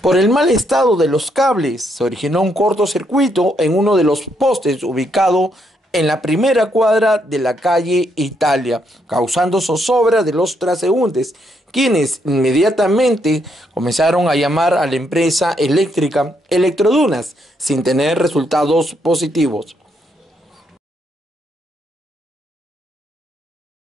Por el mal estado de los cables, se originó un cortocircuito en uno de los postes ubicado en la primera cuadra de la calle Italia, causando zozobra de los transeúntes, quienes inmediatamente comenzaron a llamar a la empresa eléctrica Electrodunas sin tener resultados positivos.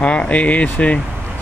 AES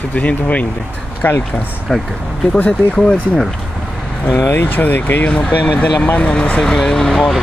720, Calcas. Calcas. ¿Qué cosa te dijo el señor? Bueno, ha dicho de que ellos no pueden meter la mano, no sé que le dé un orden.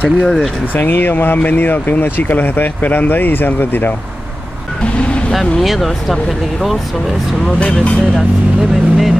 ¿Se han ido? De... Se han ido, más han venido que una chica los está esperando ahí y se han retirado. Da miedo, está peligroso eso, no debe ser así, debe ver,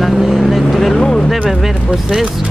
la electroluz debe ver pues eso.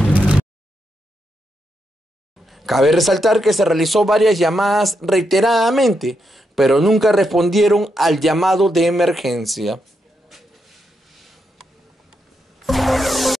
Cabe resaltar que se realizó varias llamadas reiteradamente, pero nunca respondieron al llamado de emergencia.